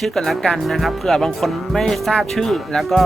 ชื่อกันละกันนะครับเผื่อบางคนไม่ทราบชื่อแล้วก็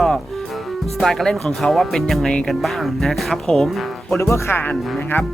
สไตล์การเล่นของเขาว่าเป็นยังไงกันบ้างนะครับผมโอลิเวอร์คานนะครับ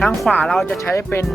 ทางขวาเราจะใช้เป็น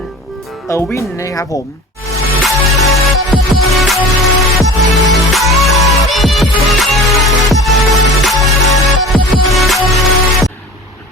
เออร์วินนะครับผม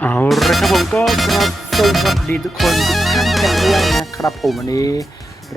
เอาละครับผมก็กราบสวัสดีทุกคนทุกท่านกันด้วยนะครับผมวันนี้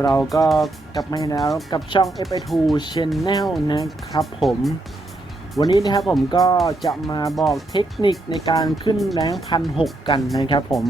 เราก็กลับมาแล้วกับช่อง FI2 Channel นะครับผม วันนี้นะครับผมก็จะมาบอกเทคนิคในการขึ้นแรงพันหกกันนะครับผม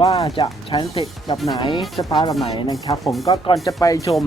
ว่าจะใช้นักเตะแบบไหนสไตล์แบบไหนนะครับผมก็ก่อนจะไปชม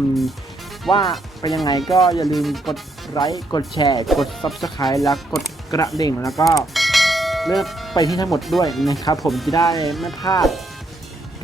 ว่าเป็นยังไงก็อย่าลืมกดไลค์กดแชร์กด Subscribe แล้วกดกระดิ่งแล้วก็เลือกไปที่ทั้งหมดด้วยนะครับผมจะได้ไม่พลาด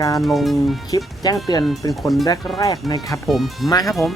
การลงคลิปแจ้งเตือนเป็นคนแรกๆนะครับผมมาครับผม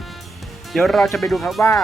เดี๋ยวเราจะไปดูครับว่า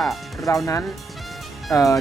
เรานั้น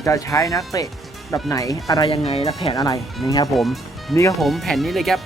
จะใช้นักเตะแบบไหนอะไรยังไงและแผนอะไรนะครับผมนี่ครับผมแผนนี้เลยครับ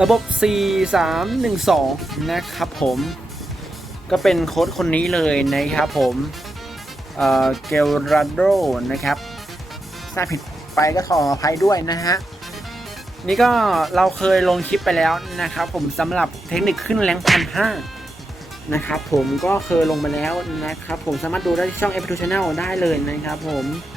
ระบบ 4 3 1 2 นะครับผมก็เป็นโค้ดคนนี้เลยนะครับผมเอ่อเกลราโดนะครับทราบผิดไปก็ขออภัยด้วยนะฮะ นี่ก็เราเคยลงคลิปไปแล้วนะครับผมสำหรับเทคนิคขึ้นแรงพันห้านะครับผมก็เคยลงไปแล้วนะครับผมสามารถดูได้ที่ช่อง f อ Channel ได้เลยนะครับผม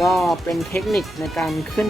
ก็เป็นเทคนิคในการขึ้น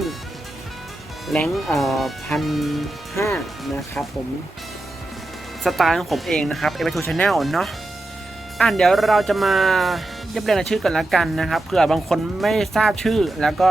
แรงเอ่อพันห้านะครับผมสไตล์ของผมเองนะครับ f อ Channel เนาะอ่านเดี๋ยวเราจะมาเรียบเรียงชื่อกันละกันนะครับเผื่อบางคนไม่ทราบชื่อแล้วก็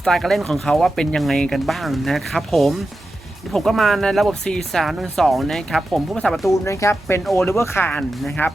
สไตล์การเล่นของเขาว่าเป็นยังไงกันบ้างนะครับผมผมก็มาในระบบ 4 3 1 2 นะครับผมผู้รักษาประตูนะครับ เป็นโอลิเวอร์คานนะครับ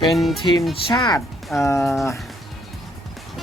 เป็นทีมชาติเอ่อ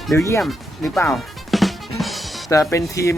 เบลเยียมหรือเปล่า แต่เป็นทีม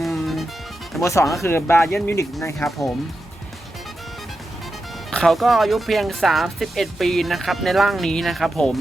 สโมสรก็คือบาเยนมิวนิกนะครับผม เขาก็อายุเพียง 31 ปีนะครับในร่างนี้นะครับผม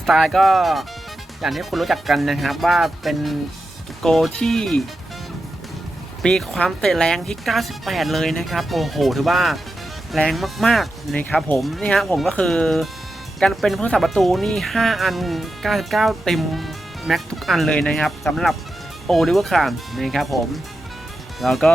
สไตล์ก็ อย่างที่คุณรู้จักกันนะครับว่าเป็นโกที่มีความเตะแรงที่ 98 เลยนะครับ โอ้โห ถือว่าแรงมากๆนะครับผม นี่ฮะผมก็คือการเป็นผู้สับประตูนี่ 5 อัน 99 เต็มแม็กทุกอันเลยนะครับสำหรับโอลิเวอร์คานนะครับผม แล้วก็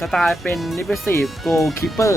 สไตล์เป็น defensive goalkeeper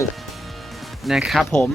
นะครับผม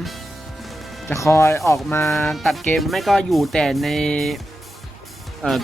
จะคอยออกมาตัดเกมไม่ก็อยู่แต่ใน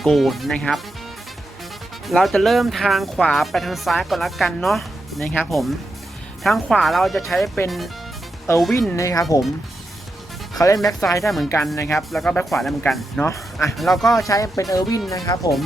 โกลนะครับ เราจะเริ่มทางขวาไปทางซ้ายก่อนละกันเนาะนะครับผมทางขวาเราจะใช้เป็นเออร์วินนะครับผมเขาเล่นแบ็กซ้ายได้เหมือนกันนะครับ แล้วก็แบ็กขวาได้เหมือนกันเนาะอะเราก็ใช้เป็นเออร์วินนะครับผม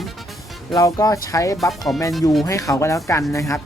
เราก็ใช้บัฟของแมนยูให้เขาก็แล้วกันนะครับ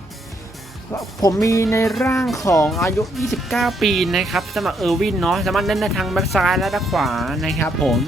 ผมมีในร่างของอายุ 29 ปีนะครับสำหรับเออร์วินเนาะสามารถเล่นได้ทั้งแบ็กซ้ายและแบ็กขวานะครับผม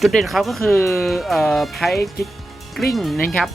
จุดเด่นเขาก็คือเอ่อไพ่จิกกลิ้งนะครับ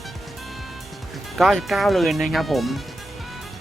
99เลยนะครับผม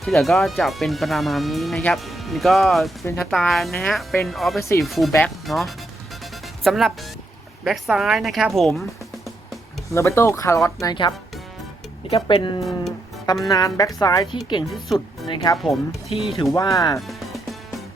ที่เหลือก็จะเป็นประมาณนี้นะครับนี่ก็เป็นชะตานะฮะ เป็น offensive fullback เนาะสำหรับแบ็กซ้ายนะครับผมโรเบโตคาร์ลอสนะครับ นี่ก็เป็นตำนานแบ็กซ้ายที่เก่งที่สุดนะครับผมที่ถือว่า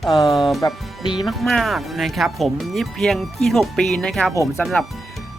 เอ่อแบบ ดีมากๆนะครับผมนี่เพียง 26 ปีนะครับผมสำหรับ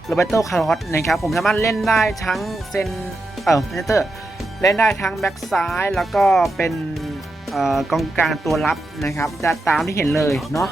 โรเบโตคาร์ลอสนะครับผมสามารถเล่นได้ทั้งเซนเออเซนเตอร์เล่นได้ทั้งแบ็กซ้ายแล้วก็เป็นออกองกลางตัวรับนะครับจะตามที่เห็นเลยเนาะ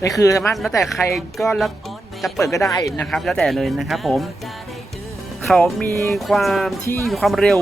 นี่คือสามารถแล้วแต่ใครก็แล้วจะเปิดก็ได้นะครับ แล้วแต่เลยนะครับ ผมเขามีความที่ความเร็ว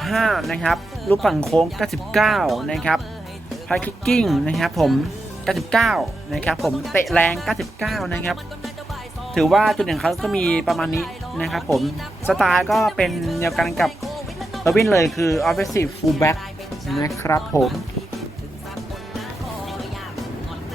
95 นะครับลูกฝั่งโค้ง 99 นะครับายคิกกิ้งนะครับผม 99 นะครับผม เตะแรง 99 นะครับ ถือว่าจุดเด่นเขาก็มีประมาณนี้นะครับผม สไตล์ก็เป็นเดียวกันกับเออร์วินเลยคือ offensive fullback นะครับผม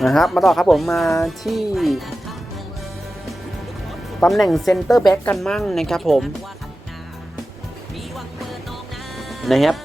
นะครับ มาต่อครับผมมาที่ตำแหน่งเซนเตอร์แบ็กกันมั่งนะครับผมนะครับ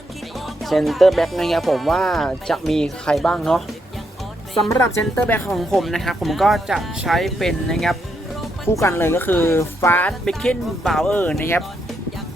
ซนเตอร์แบ็กนะครับผมว่าจะมีใครบ้างเนาะสำหรับเซนเตอร์แบ็กของผมนะครับ ผมก็จะใช้เป็นนะครับคู่กันเลยก็คือฟาสเบคเคนบาวเออร์นะครับ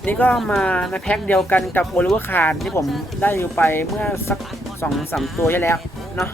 นี่ก็มาในแพ็คเดียวกันกับโอลิเวอร์คาร์ที่ผมได้อยู่ไปเมื่อสักสองสามตัวใช่แล้วเนาะ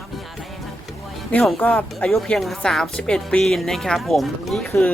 นี่ผมก็อายุเพียง 31 ปีนะครับผมนี่คือ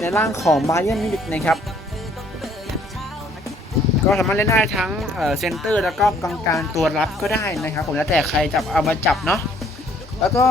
ในร่างของบาเยนมิลิกนะครับ ก็สามารถเล่นได้ทั้งเซนเตอร์แล้วก็กองกลางตัวรับก็ได้นะครับ ผมแล้วแต่ใครจับเอามาจับเนาะแล้วก็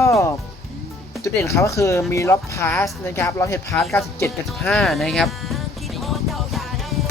จุดเด่นเขาก็คือมีล็อบพาสนะครับล็อบเฮดพาส 97 95 นะครับ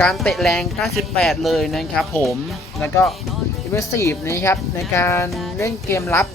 การเตะแรง 98 เลยนะครับผมแล้วก็อิมเมอร์ซีฟนะครับในการเล่นเกมรับ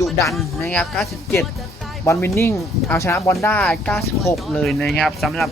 ดุดันนะครับ 97 บอลวินนิ่ง เอาชนะบอลได้ 96 เลยนะครับสำหรับ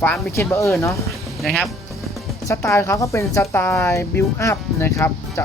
ฟาร์มมิเคนเบอร์เนาะนะครับ สไตล์เขาก็เป็นสไตล์บิวอัพนะครับจะ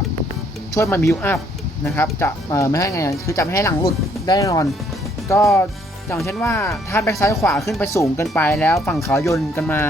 ช่วยมาบิวอัพนะครับจะเอ่อไม่ให้ไงคือจะไม่ให้หลังหลุดได้นอน ก็อย่างเช่นว่าถ้าแบ็กซ้ายขวาขึ้นไปสูงเกินไปแล้วฝั่งเขายนกันมา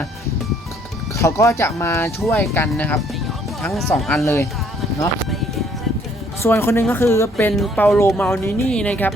เขาก็จะมาช่วยกันนะครับ ทั้ง 2 อันเลยเนาะส่วนคนหนึ่งก็คือเป็นเปาโลมาลนินี่นะครับ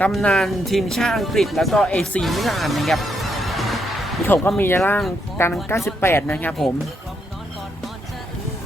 ตำนานทีมชาติอังกฤษแล้วก็เอซีมิลานนะครับ นี่ผมก็มีร่างการ98 นะครับผม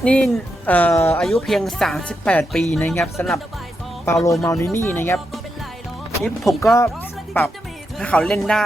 นี่เอ่ออายุเพียง 38 ปีนะครับสำหรับเปาโลมาลนินี่นะครับนี่ผมก็ปรับให้เขาเล่นได้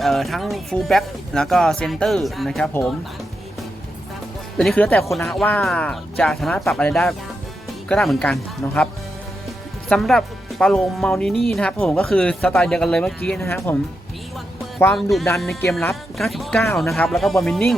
เอ่อทั้งฟูลแบ็กแล้วก็เซนเตอร์นะครับผมแต่นี่คือแล้วแต่คนนะว่าจะสามารถปรับอะไรได้ก็ได้เหมือนกันนะครับสำหรับปาโลมาลินี่นะครับผมก็คือสไตล์เดียวกันเลยเมื่อกี้นะครับผม ความดุดันในเกมรับ 99 นะครับ แล้วก็บอลมินนิ่ง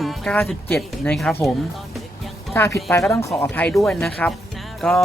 97 นะครับผม ถ้าผิดไปก็ต้องขออภัยด้วยนะครับ ก็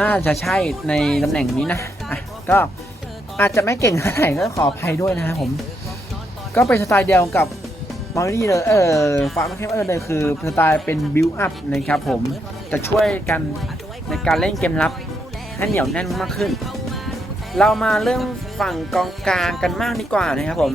น่าจะใช่ในตำแหน่งนี้นะ อะ ก็อาจจะไม่เก่งเท่าไหร่ก็ขออภัยด้วยนะครับผม ก็เป็นสไตล์เดียวกับมาร์นี่เลย เออฟาร์มแคปเออร์เลยคือสไตล์เป็นบิวอัพนะครับผม จะช่วยกันในการเล่นเกมรับให้เหนียวแน่นมากขึ้น เรามาเรื่องฝั่งกองกลางกันมากดีกว่านะครับผม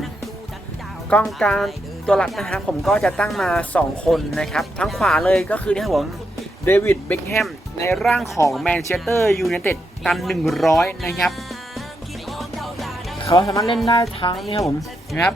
กองกลางตัวหลักนะครับผมก็จะตั้งมา 2 คนนะครับทั้งขวาเลยก็คือนะครับผมเดวิดเบคแฮมในร่างของแมนเชสเตอร์ยูไนเต็ดตัน 100 นะครับ เขาสามารถเล่นได้ทั้งนี่ครับผมนะครับ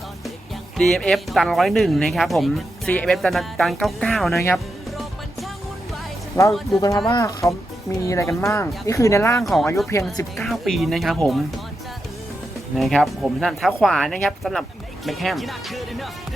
DMF ตัน 101 นะครับผม CFF ตันตัน 99 นะครับ เราดูกันครับว่าเขา มีอะไรกันบ้าง นี่คือในร่างของอายุเพียง 19 ปีนะครับผมนะครับผมนั่นเท้าขวานะครับสำหรับเบคแฮม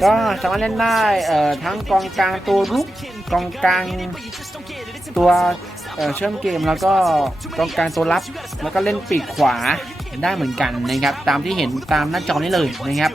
ก็สามารถเล่นได้เอ่อทั้งกองกลางตัวรุกกองกลางตัวเอ่อเชื่อมเกมแล้วก็กองกลางตัวรับ แล้วก็เล่นปีกขวาได้เหมือนกันนะครับ ตามที่เห็นตามหน้าจอนี้เลยนะครับ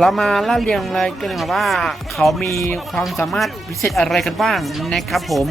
เรามาเล่าเรียงเลยกันว่าเขามีความสามารถพิเศษอะไรกันบ้างนะครับผม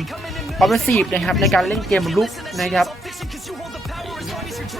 ออฟเฟซีฟนะครับในการเล่นเกมลุกนะครับ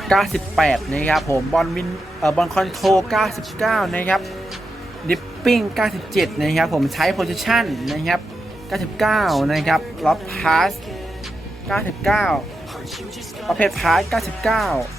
98 นะครับผมบอลวินเอ่อบอลคอนโทร99 นะครับดิปปิ้ง 97 นะครับผมใช้โพซิชันนะครับ 99 นะครับล็อบพาส 99 ประเภทพาส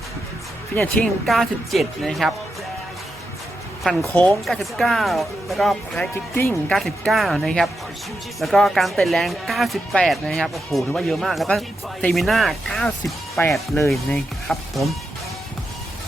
99 ฟินชิ่ง 97 นะครับ พันโค้ง 99 แล้วก็พายคิกกิ้ง 99 นะครับ แล้วก็การเตะแรง 98 นะครับ โอ้โห ถือว่าเยอะมาก แล้วก็เซมิน่า 98 เลยนะครับผม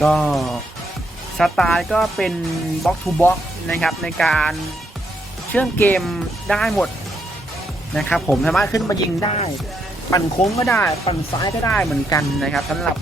ก็สไตล์ก็เป็นบล็อกทูบล็อกนะครับ ในการเชื่อมเกมได้หมดนะครับผมสามารถขึ้นมายิงได้ ปั่นโค้งก็ได้ ปั่นซ้ายก็ได้เหมือนกันนะครับสำหรับ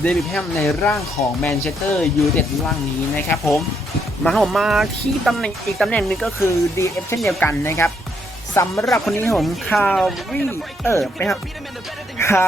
เดวิดแฮมในร่างของแมนเชสเตอร์ยูไนเต็ดร่างนี้นะครับผม มาครับผมมาที่ตำแหน่งอีกตำแหน่งหนึงก็คือ DF เช่นเดียวกันนะครับสำหรับคนนี้ผมคาวีเออไปครับคา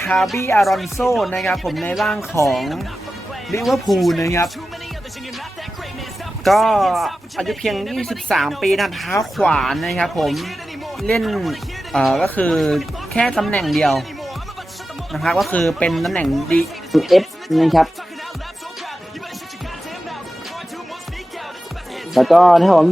คาบีอารอนโซนะครับผมในร่างของลิเวอร์พูลนะครับก็อายุเพียง 23 ปีนะเท้าขวานะครับผมเล่นเอ่อก็คือแค่ตำแหน่งเดียว นะครับก็คือเป็นตำแหน่ง DF นะครับแล้วก็นะครับผม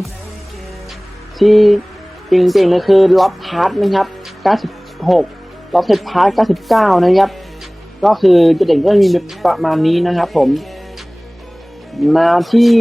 ที่จริงๆนะคือล็อบพาร์ทนะครับ 96ล็อบเซตพาร์ท99 นะครับ ก็คือจุดเด่นก็มีประมาณนี้นะครับผม มาที่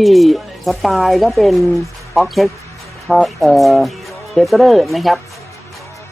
สไตล์ก็เป็นออกเคสเอ่อเซเตอร์นะครับ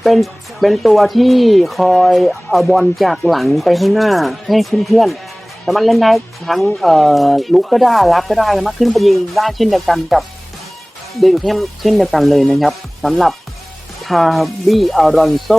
เป็น เป็นตัวที่คอยเอาบอลจากหลังไปข้างหน้าให้เพื่อนๆสามารถเล่นได้ทั้งเอ่อลุกก็ได้รับก็ได้สามารถขึ้นไปยิงได้เช่นเดียวกันกับเดวิดแฮมเช่นเดียวกันเลยนะครับสำหรับทาบี้อารอนโซ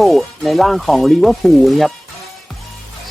ในร่างของลิเวอร์พูลนะครับ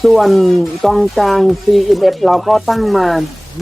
ส่วนกองกลาง CMF เราก็ตั้งมา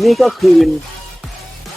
นี่ก็คือ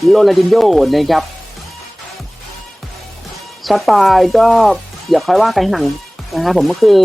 โรนัลดินโญนะครับสไตล์ก็อย่าค่อยว่ากันหลัง นะครับผมก็คือ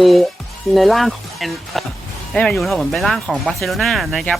ในร่างของเป็นเอ่อได้มาอยู่ครับผมเป็นร่างของบาร์เซโลนานะครับ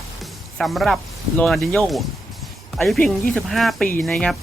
สำหรับโรนัลดินโญอายุเพียง 25 ปีนะครับ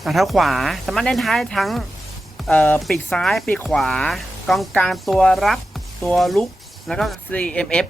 หลังเท้าขวาสามารถเล่นท้ายทั้งปีกซ้ายปีกขวากองกลางตัวรับตัวลุกแล้วก็ CMF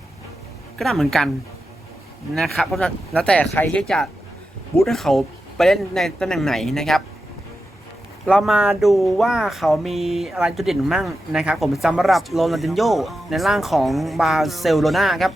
ก็ได้เหมือนกันนะครับเพราะแล้วแต่ใครที่จะบูทให้เขาไปเล่นในตำแหน่งไหนนะครับ เรามาดูว่าเขามีอะไรจุดเด่นมั่งนะครับ ผมสำหรับโรนัลดินโญในร่างของบาร์เซโลนาครับ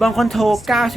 บอลคอนโทร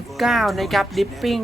99 นะครับดิปปิ้ง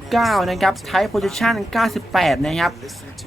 99 นะครับไทป์โพซิชัน98 นะครับ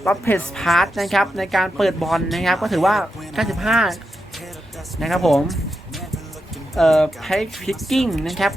ล็อตเพสพาร์ตนะครับ ในการเปิดบอลนะครับ ก็ถือว่า 95 นะครับผม เอ่อไพพิกกิ้งนะครับ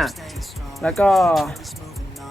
95 แล้วก็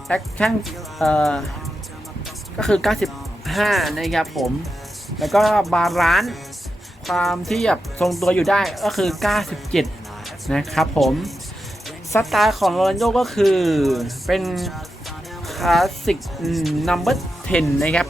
แอคชั่นเอ่อ ก็คือ 9 5 นะครับผม แล้วก็บาลานซ์ความที่แบบทรงตัวอยู่ได้ก็คือ 97 นะครับผมสไตล์ของโรนัลโดก็คือเป็นคลาสสิกนัมเบอร์10 นะครับ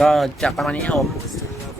ก็จะประมาณนี้ครับผม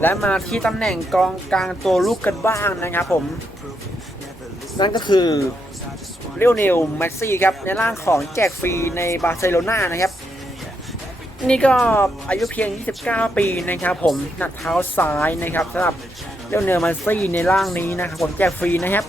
และมาที่ตำแหน่งกองกลางตัวลูกกันบ้างนะครับผม นั่นก็คือเรียวเนลแมสซี่ครับ ในร่างของแจกฟรีในบาร์เซโลนานะครับ นี่ก็อายุเพียง 29 ปีนะครับผมหนักเท้าซ้ายนะครับสำหรับเรียวเนลแมสซี่ในร่างนี้นะครับผมแจกฟรีนะครับ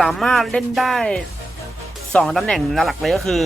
สามารถเล่นได้ 2ตำแหน่งหลักเลยก็คือ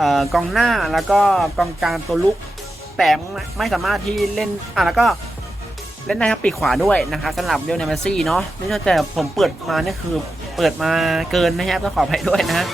ออกองหน้าแล้วก็กองกลางตัวลุกแต่ไม่ไม่สามารถที่เล่นอะแล้วก็เล่นได้ครับปีกขวาด้วยนะครับสำหรับเรียวเนลแมสซี่เนาะไม่ใช่แต่ผมเปิดมาเนี่ยคือเปิดมาเกินนะครับต้องขออภัยด้วยนะฮะ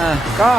อ่าก็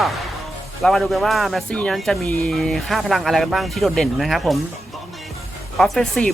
เรามาดูกันว่าแมสซี่นั้นจะมีค่าพลังอะไรกันบ้างที่โดดเด่นนะครับผมออฟเฟนซีฟ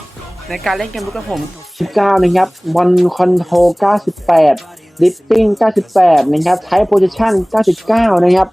ในการเล่นเกมลุกกับผม 19 นะครับบอลคอนโทร98 ดิปปิ้ง 98 นะครับไทป์โพซิชัน99 นะครับ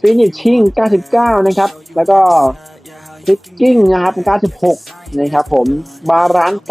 ฟินิชชิ่ง 99 นะครับ แล้วก็พิกกิ้งนะครับ 96 นะครับผม บาลานซ์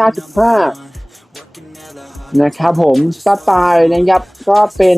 95 นะครับผม สไตล์นะครับ ก็เป็น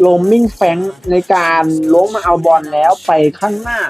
โลมมิ่งแฟงในการล้มมาเอาบอลแล้วไปข้างหน้า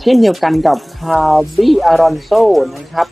เช่นเดียวกันกับคาร์บี้อารอนโซนะครับ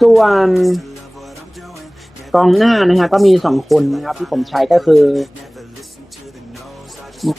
ส่วนกองหน้านะครับก็มีสองคนนะครับที่ผมใช้ก็คือ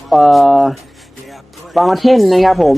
เอ่อบางมาเทนนะครับผม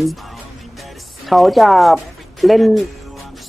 เขาจะเล่น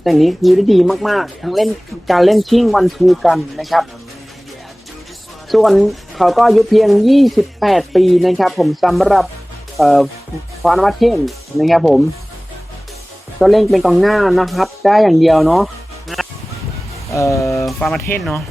อย่างนี้คือได้ดีมาก ๆ ทั้งเล่นการเล่นชิ่งวันทูกันนะครับ ส่วน เขาก็อายุเพียง 28 ปีนะครับ ผมสำหรับเอ่อฟานมาเทนนะครับผม ก็เล่นเป็นกองหน้านะครับ ได้อย่างเดียวเนาะเอ่อฟาร์มาเทนเนาะ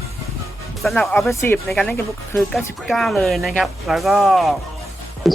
สำหรับออฟเฟนซีฟในการเล่นเกมลุกคือ 99 เลยนะครับ แล้วก็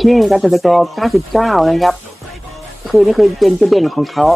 ชื่อการจัดกร99 นะครับ คือนี่คือเป็นจุดเด่นของเขา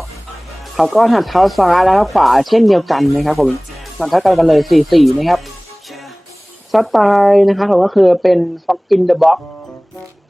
เขาก็หัดเท้าซ้ายแล้วก็ขวาเช่นเดียวกันนะครับผมหัดเท้ากันเลย 44 นะครับ สไตล์นะครับผมก็คือเป็น Fox in the Box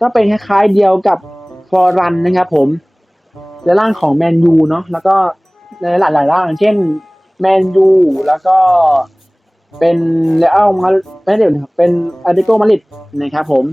ก็เป็นคล้ายๆเดียวกับฟอรันนะครับผมในร่างของแมนยูเนาะแล้วก็ในหลายๆร่างเช่นแมนยูแล้วก็เป็นเลอัลมาไม่เดี๋ยวนะครับเป็นอาร์ติโกมาริดนะครับผม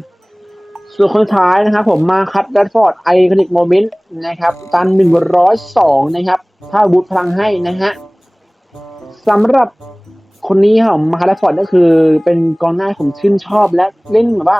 ส่วนคนท้ายนะครับผมมาคัตแรดฟอร์ดไอคอนิกโมเมนต์นะครับตัน102นะครับ ถ้าบูทพลังให้นะฮะสำหรับ คนนี้ครับมาคัตแรดฟอร์ดก็คือเป็นกองหน้าผมชื่นชอบและเล่นแบบว่า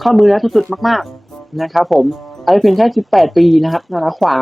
เข้ามือแล้วสุดๆมาก ๆนะครับผมอายุเพียงแค่ 18 ปีนะครับทาขวา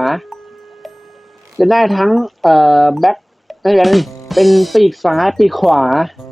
จะได้ทั้งเอ่อแบ็คไม่ใช่เป็นปีกซ้ายปีกขวา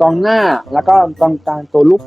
กองหน้าแล้วก็กองกลางตัวลุก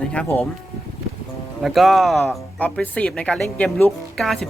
นะครับผม แล้วก็ออฟฟนซีฟในการเล่นเกมลุก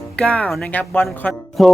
99 นะครับบอลคอนโทร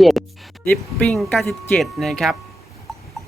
97ดิปปิ้ง 97 นะครับ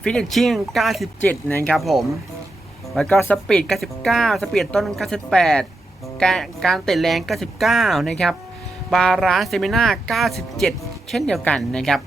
ฟินิชชิ่ง97 นะครับผม แล้วก็สปีด 99 สปีดต้น 98 การการเตะแรง 99 นะครับ บาลาร์เซมิน่า97 เช่นเดียวกันนะครับ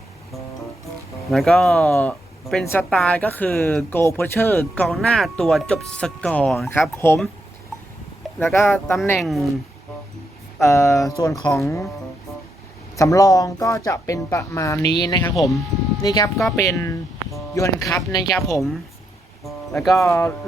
แล้วก็เป็นสไตล์ก็คือโกโพเชอร์กองหน้าตัวจบสกอร์ครับผม แล้วก็ตำแหน่งส่วนของสำรองก็จะเป็นประมาณนี้นะครับผม นี่ครับก็เป็น ยวนคัพนะครับผม แล้วก็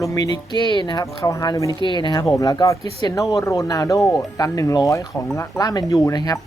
ลูมินิเก้นะครับคาฮาลูมินิเก้นะครับผมแล้วก็คริสเตียโนโรนัลโดตัน100ของล่าแมนยูนะครับ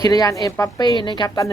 คิริยานเอปาเป้นะครับตัน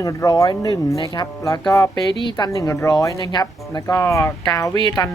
101นะครับแล้วก็เปดี้ตัน100นะครับแล้วก็กาวีตัน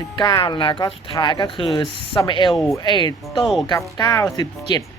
99แล้วก็สุดท้ายก็คือซามูเอลเอโตกับ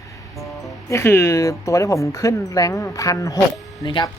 97นี่คือตัวที่ผมขึ้นแรงพันหกนะครับ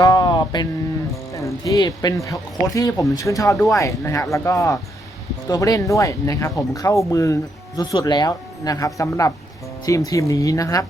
ก็เป็น ที่เป็นโค้ชที่ผมชื่นชอบด้วยนะครับ แล้วก็ตัวผู้เล่นด้วยนะครับ ผมเข้ามือสุดๆแล้วนะครับสำหรับทีมทีมนี้นะครับ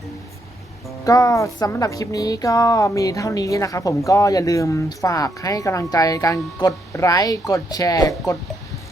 ก็สำหรับคลิปนี้ก็มีเท่านี้นะครับ ผมก็อย่าลืมฝากให้กำลังใจการกดไลค์กดแชร์กด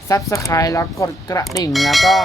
Subscribe แล้วกดกระดิ่งแล้วก็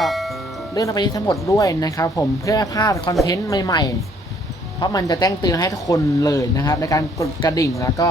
เลื่อนไปที่ทั้งหมดด้วยนะครับ ผมเพื่อพลาดคอนเทนต์ใหม่ๆ เพราะมันจะแจ้งเตือนให้ทุกคนเลยนะครับ ในการกดกระดิ่งแล้วก็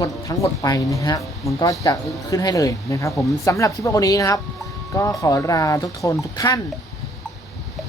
กดทั้งหมดไปนะฮะมันก็จะขึ้นให้เลยนะครับ ผมสำหรับคลิปวันนี้นะครับ ก็ขอลาทุกทนทุกท่าน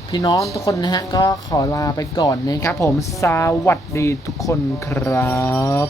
พี่น้องทุกคนนะฮะก็ขอลาไปก่อนนะครับ ผมสวัสดีทุกคนครับ